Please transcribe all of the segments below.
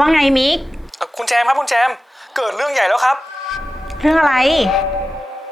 ว่าไงมิก เอ่อคุณแจมครับคุณแจม เกิดเรื่องใหญ่แล้วครับ เรื่องอะไร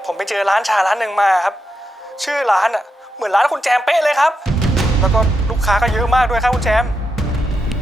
ผมไปเจอร้านชาร้านหนึ่งมาครับ ชื่อร้านอะเหมือนร้านคุณแจมเป๊ะเลยครับ แล้วก็ลูกค้าก็เยอะมากด้วยครับคุณแจม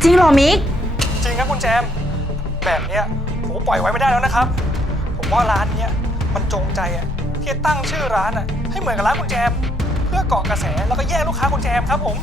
จริงเหรอมิก จริงครับคุณแจม แบบเนี้ยผมปล่อยไว้ไม่ได้แล้วนะครับ ผมว่าร้านเนี้ยมันจงใจอะที่จะตั้งชื่อร้านอะให้เหมือนกับร้านคุณแจม เพื่อเกาะกระแสแล้วก็แย่งลูกค้าคุณแจมครับผม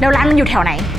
แล้วร้านมันอยู่แถวไหนเดี๋ยว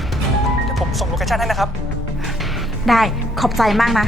ผมส่งโลเคชั่นให้นะครับ ได้ขอบใจมากนะ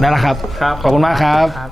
ได้แล้วครับ ครับขอบคุณมากครับ ครับ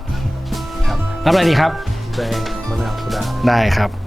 ครับรับอะไรดีครับแดงมะนาวโซดา ได้ครับ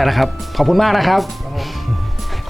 ได้แล้วครับ ขอบคุณมากนะครับ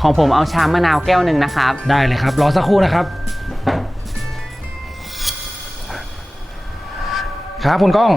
ของผมเอาชามะนาวแก้วหนึ่งนะครับ ได้เลยครับ รอสักครู่นะครับ ครับคุณก้อง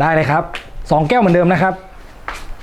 ได้เลยครับสองแก้วเหมือนเดิมนะครับ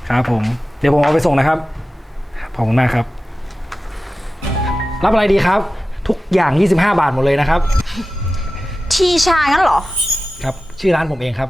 ครับผม เดี๋ยวผมเอาไปส่งนะครับ ขอบคุณมากครับ รับอะไรดีครับ ทุกอย่าง 25 บาทหมดเลยนะครับทีชางั้นเหรอ ครับ ชื่อร้านผมเองครับ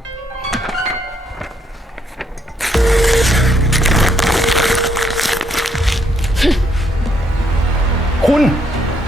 คุณ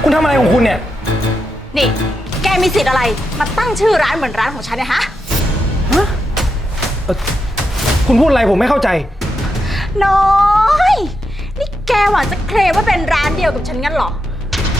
คุณทำอะไรของคุณเนี่ย นี่ แกมีสิทธิ์อะไร มาตั้งชื่อร้านเหมือนร้านของฉันเนี่ยฮะ คุณพูดอะไรผมไม่เข้าใจ น้อย นี่แกหวังจะเคลมว่าเป็นร้านเดียวกับฉันงั้นเหรอ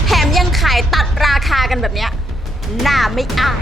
แถมยังขายตัดราคากันแบบเนี้ยหน้าไม่อาย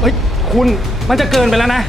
เฮ้ย คุณมันจะเกินไปแล้วนะ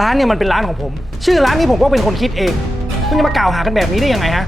ร้านเนี่ยมันเป็นร้านของผม ชื่อร้านนี้ผมก็เป็นคนคิดเอง คุณจะมากล่าวหากันแบบนี้ได้ยังไงฮะ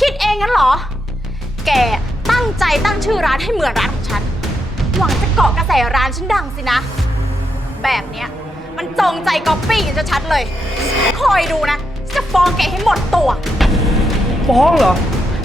คิดเองงั้นเหรอ แกตั้ งใจตั้งชื่อร้านให้เหมือนร้านของฉัน หวังจะเกาะกระแสร้านฉันดังสินะ แบบเนี้ยมันจงใจก๊อปปี้กันชัดๆเลย คอยดูนะฉันจะฟ้องแกให้หมดตัว ฟ้องเหรอ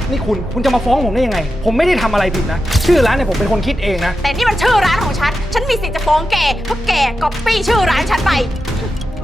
นี่คุณ คุณจะมาฟ้องผมได้ยังไง ผมไม่ได้ทำอะไรผิดนะ ชื่อร้านเนี่ยผมเป็นคนคิดเองนะ แต่นี่มันชื่อร้านของฉัน ฉันมีสิทธิ์จะฟ้องแกเพราะแกก๊อปปี้ชื่อร้านฉันไป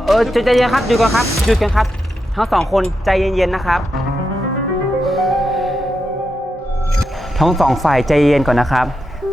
เออใจเย็นๆครับหยุดก่อนครับหยุดกันครับ ทั้งสองคนใจเย็นๆนะครับ ทั้งสองฝ่ายใจเย็นก่อนนะครับ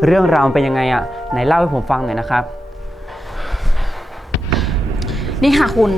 เรื่องราวมันเป็นยังไงอะไหนเล่าให้ผมฟังหน่อยนะครับ นี่ค่ะคุณ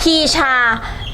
ทีชา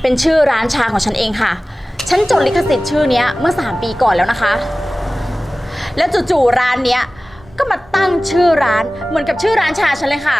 เป็นชื่อร้านชาของฉันเองค่ะ ฉันจดลิขสิทธิ์ชื่อเนี้ยเมื่อ 3 ปีก่อนแล้วนะคะ แล้วจู่ๆร้านเนี้ยก็มาตั้งชื่อร้านเหมือนกับชื่อร้านชาฉันเลยค่ะ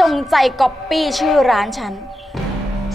จงใจก๊อปปี้ชื่อร้านฉัน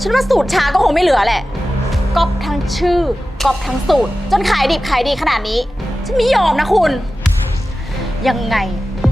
ฉันว่าสูตรชาก็คงไม่เหลือแหละก๊อปทั้งชื่อ ก๊อปทั้งสูตร จนขายดิบขายดีขนาดนี้ ฉันไม่ยอมนะคุณ ยังไง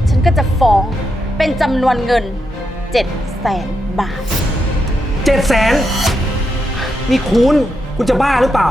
ฉันก็จะฟ้องเป็นจำนวนเงิน7 0 0แสนบาท เจ็ดแสนนี่คุณคุณจะบ้าหรือเปล่า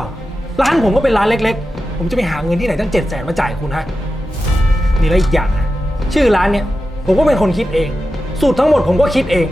ร้านผมก็เป็นร้านเล็ก ๆ ผมจะไปหาเงินที่ไหนตั้งเจ็ดแสนมาจ่ายคุณฮะนี่แล้วอีกอย่างนะชื่อร้านเนี่ยผมก็เป็นคนคิดเอง สูตรทั้งหมดผมก็คิดเอง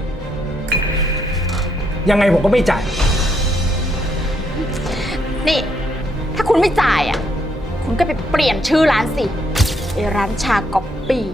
ยังไงผมก็ไม่จ่าย คุณไม่จ่ายอะ คุณก็ไปเปลี่ยนชื่อร้านสิไอร้านชาก๊อปปี้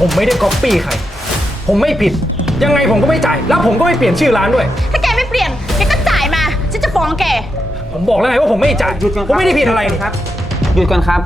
ผมไม่ได้ก๊อปปี้ใคร ผมไม่ผิด ยังไงผมก็ไม่จ่าย แล้วผมก็ไม่เปลี่ยนชื่อร้านด้วย ถ้าแกไม่เปลี่ยน แกก็จ่ายมา ฉันจะฟ้องแก ผมบอกแล้วไงว่าผมไม่จ่าย หยุดก่อนคผรับมไม่ได้ผิดอะไรนี่ครับ หยุดก่อนครับ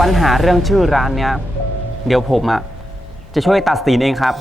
ปัญหาเรื่องชื่อร้านเนี้ย เดี๋ยวผมอะจะช่วยตัดสินเองครับ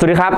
สวัสดีครับ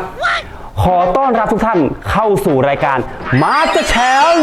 ขอต้อนรับทุกท่านเข้าสู่รายการมาสเตอร์แชม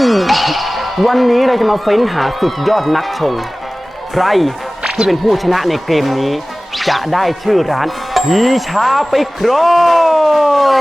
วันนี้เราจะมาเฟ้นหาสุดยอดนักชง ใครที่เป็นผู้ชนะในเกมนี้ จะได้ชื่อร้านพีชาไปครอ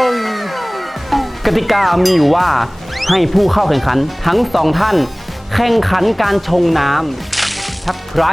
งกติกามีอยู่ว่าให้ผู้เข้าแข่งขันทั้งสองท่าน แข่งขันการชงน้ำถ้าใคร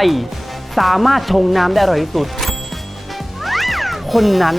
สามารถชงน้ำได้อร่อยที่สุด คนนั้น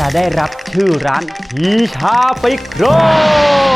จะได้รับชื่อร้านทีชาไปครอ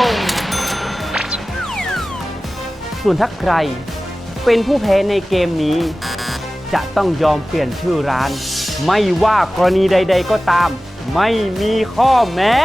งส่วนถ้าใครเป็นผู้แพ้ในเกมนี้ จะต้องยอมเปลี่ยนชื่อร้าน ไม่ว่ากรณีใด ๆก็ตาม ไม่มีข้อแม้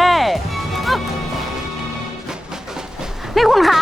นี่คุณคะ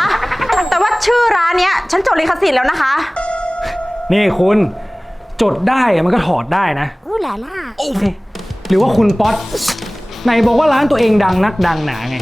แต่ว่าชื่อร้านเนี้ย ฉันจดลิขสิทธิ์แล้วนะคะ นี่คุณ จดได้อะมันก็ถอดได้นะ อู้หลาล่าเอ๊ะ หรือว่าคุณป๊อตไหนบอกว่าร้านตัวเองดังนักดังหนาไง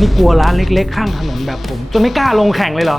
นี่กลัวร้านเล็กๆ ข้างถนนแบบผม จนไม่กล้าลงแข่งเลยเหรอ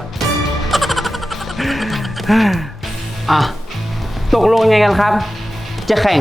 อะ ตกลงยังไงกันครับ จะแข่ง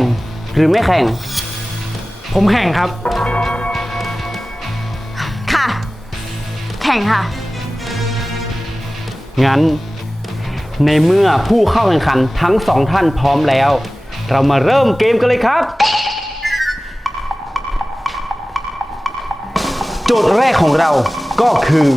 หรือไม่แข่ง ผมแข่งครับ ค่ะ แข่งค่ะ งั้น ในเมื่อผู้เข้าแข่งขันทั้งสองท่านพร้อมแล้ว เรามาเริ่มเกมกันเลยครับ โจทย์แรกของเราก็คือ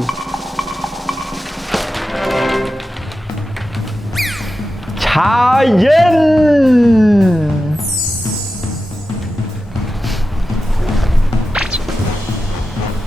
ชาเย็น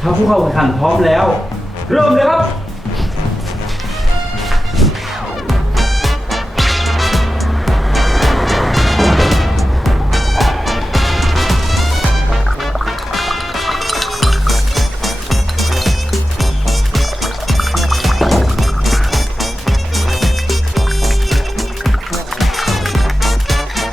ถ้าผู้เข้าแข่งขันพร้อมแล้ว เริ่มเลยครับ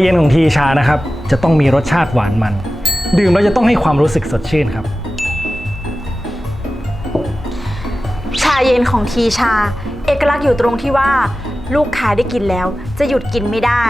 เย็นของทีชานะครับ จะต้องมีรสชาติหวานมัน ดื่มแล้วจะต้องให้ความรู้สึกสดชื่นครับ ชาเย็นของทีชา เอกลักษณ์อยู่ตรงที่ว่า ลูกค้าได้กินแล้ว จะหยุดกินไม่ได้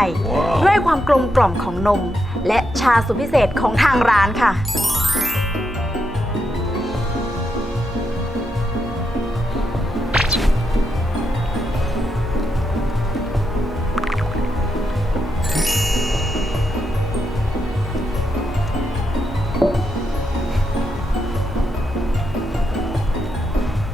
ด้วยความกลมกล่อมของนม และชาสุดพิเศษของทางร้านค่ะ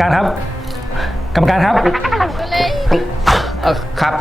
กรรมการครับ กรรมการครับ เออครับ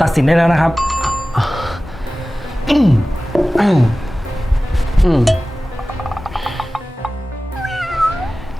ตัดสินได้แล้วนะครับ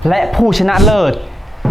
และผู้ชนะเลิศ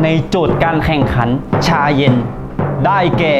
ในโจทย์การแข่งขันชาเย็นได้แก่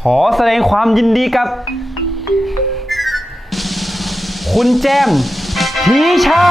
ขอแสดงความยินดีกับ คุณแจมทีชา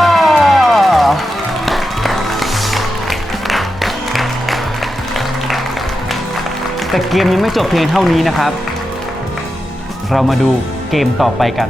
แต่เกมยังไม่จบเพียงเท่านี้นะครับ เรามาดูเกมต่อไปกัน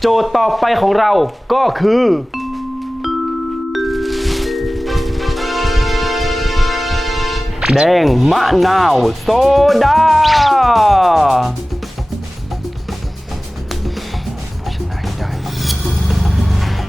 โจทย์ต่อไปของเราก็คือ แดงมะนาวโซดา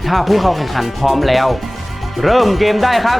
ถ้าผู้เข้าแข่งขันพร้อมแล้ว เริ่มเกมได้ครับ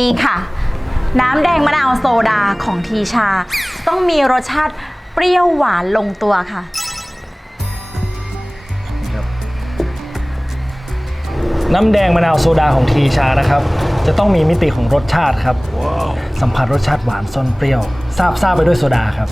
นี่ค่ะ น้ำแดงมะนาวโซดาของทีชา ต้องมีรสชาติเปรี้ยวหวานลงตัวค่ะ น้ำแดงมะนาวโซดาของทีชานะครับ จะต้องมีมิติของรสชาติครับ สัมผัสรสชาติหวานซ่อนเปรี้ยวซาบซ่าไปด้วยโซดาครับ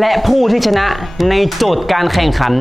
และผู้ที่ชนะในโจทย์การแข่งขัน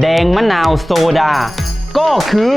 แดงมะนาวโซดา ก็คือ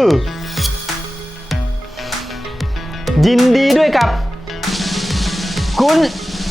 ยินดีด้วยกับ คุณ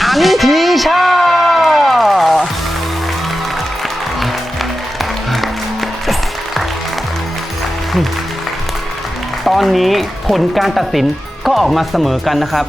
อันทีชา ตอนนี้ผลการตัดสินก็ออกมาเสมอกันนะครับ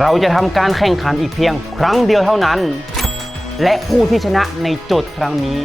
เราจะทำการแข่งขันอีกเพียงครั้งเดียวเท่านั้น และผู้ที่ชนะในโจทย์ครั้งนี้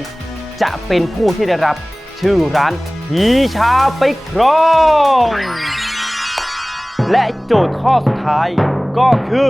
จะเป็นผู้ที่ได้รับชื่อร้านฮีชาไปครอง และโจทย์ข้อสุดท้ายก็คือ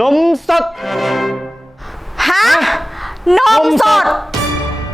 นมสด ฮะนมสด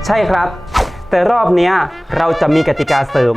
ใช่ครับ แต่รอบเนี้ยเราจะมีกติกาเสริม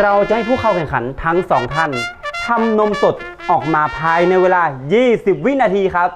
เราจะให้ผู้เข้าแข่งขันทั้งสองท่านทำนมสด ออกมาภายในเวลา 20 วินาทีครับ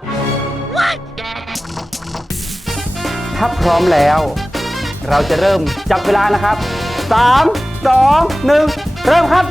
ถ้าพร้อมแล้ว เราจะเริ่มจับเวลานะครับ 3 2 1 เริ่มครับ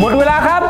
หมดเวลาครับ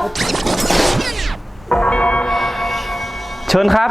เชิญครับ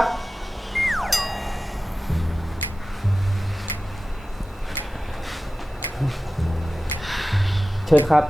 เชิญครับ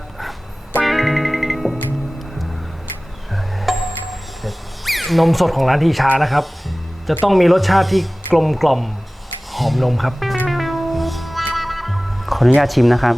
นมสดของร้านทีชานะครับ จะต้องมีรสชาติที่กลมกล่อมหอมนมครับ ขออนุญาตชิมนะครับ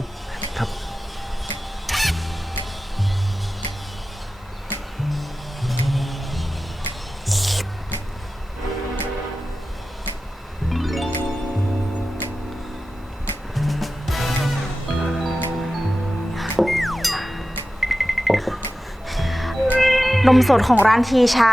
สดของร้านทีชา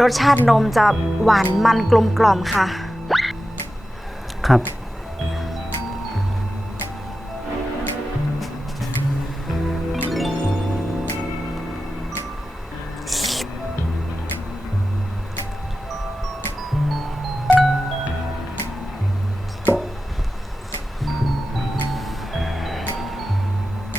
รสชาตินมจะหวานมันกลมกล่อมค่ะ ครับ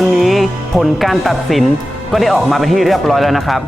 อนนี้ผลการตัดสินก็ได้ออกมาเป็นที่เรียบร้อยแล้วนะครับ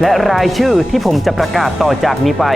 และรายชื่อที่ผมจะประกาศต่อจากนี้ไป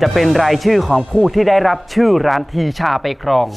จะเป็นรายชื่อของผู้ที่ได้รับชื่อร้านทีชาไปครอง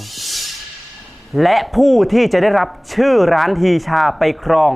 และผู้ที่จะได้รับชื่อร้านทีชาไปครอง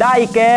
ได้แก่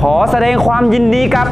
ขอแสดงความยินดีกับ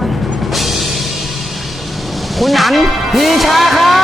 คุณหนันทีชาครั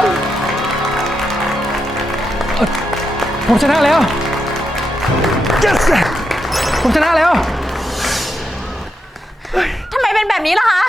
บผมชนะแล้ว yes ผมชนะแล้ว ทำไมเป็นแบบนี้ล่ะคะ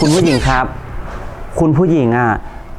คุณผู้หญิงครับ คุณผู้หญิงอะ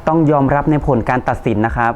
ต้องยอมรับในผลการตัดสินนะครับ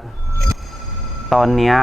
ตอนเนี้ย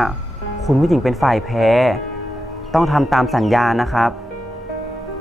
คุณผู้หญิงเป็นฝ่ายแพ้ ต้องทำตามสัญญานะครับ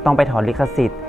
ต้องไปถอนลิขสิทธิ์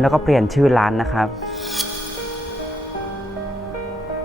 แล้วก็เปลี่ยนชื่อร้านนะครับ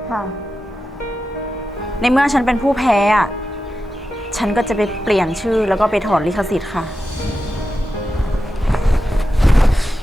ค่ะ ในเมื่อฉันเป็นผู้แพ้อะฉันก็จะไปเปลี่ยนชื่อแล้วก็ไปถอนลิขสิทธิ์ค่ะ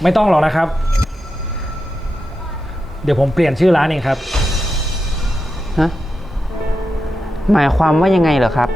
ไม่ต้องหรอกนะครับ เดี๋ยวผมเปลี่ยนชื่อร้านเองครับ ฮะ หมายความว่ายังไงเหรอครับ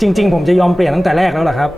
จริง ๆ ผมจะยอมเปลี่ยนตั้งแต่แรกแล้วล่ะครับ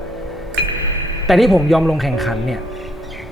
แต่ที่ผมยอมลงแข่งขันเนี่ย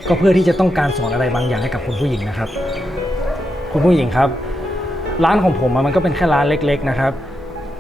ก็เพื่อที่จะต้องการสอนอะไรบางอย่างให้กับคุณผู้หญิงนะครับ คุณผู้หญิงครับ ร้านของผมอะมันก็เป็นแค่ร้านเล็ก ๆ นะครับ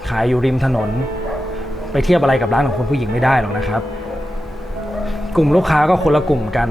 ขายอยู่ริมถนน ไปไปเทียบอะไรกับร้านของคุณผู้หญิงไม่ได้หรอกนะครับ กลุ่มลูกค้าก็คนละกลุ่มกัน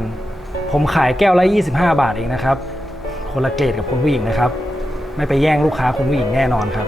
ผมขายแก้วละ25 บาทเองนะครับ คนละเกรดกับคุณผู้หญิงนะครับ ไม่ไปแย่งลูกค้าคุณผู้หญิงแน่นอนครับ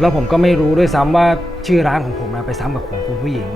แล้วผมก็ไม่รู้ด้วยซ้ำว่าชื่อร้านของผมนะไปซ้ำกับของคุณผู้หญิง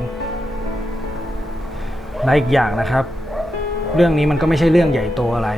และอีกอย่างนะครับ เรื่องนี้มันก็ไม่ใช่เรื่องใหญ่โตอะไร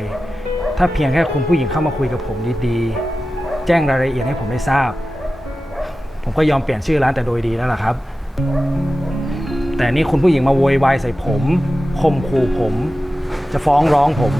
ถ้าเพียงแค่คุณผู้หญิงเข้ามาคุยกับผมดีๆ แจ้งรายละเอียดให้ผมได้ทราบ ผมก็ยอมเปลี่ยนชื่อร้านแต่โดยดีแล้วล่ะครับ แต่นี่คุณผู้หญิงมาโวยวายใส่ผมข่มขู่ผม จะฟ้องร้องผม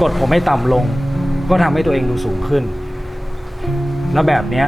กดผมให้ต่ำลง ก็ทำให้ตัวเองดูสูงขึ้น แล้วแบบเนี้ย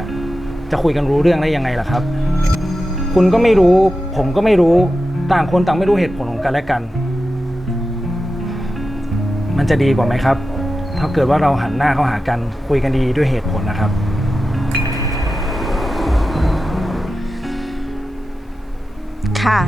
จะคุยกันรู้เรื่องได้ยังไงล่ะครับ คุณก็ไม่รู้ ผมก็ไม่รู้ต่างคนต่างไม่รู้เหตุผลของกันและกัน มันจะดีกว่าไหมครับ ถ้าเกิดว่าเราหันหน้าเข้าหากันคุยกันดีด้วยเหตุผลนะครับ ค่ะ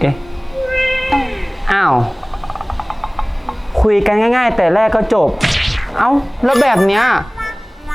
เอ๊ะ อ้าว คุยกันง่าย ๆ แต่แรกก็จบ เอ้าแล้วแบบเนี้ย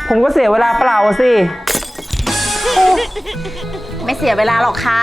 ผมก็เสียเวลาเปล่าอะสิ ไม่เสียเวลาหรอกค่ะ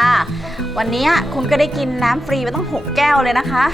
วันนี้คุณก็ได้กินน้ำฟรีไปตั้ง 6 แก้วเลยนะคะ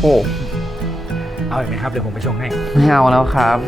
โอ้เอาอีกไหมครับ เดี๋ยวผมไปชงให้ ไม่เอาแล้วครับ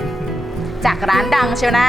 จากร้านดังเชียวนะ